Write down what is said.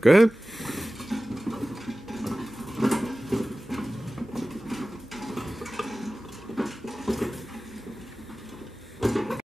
Go ahead.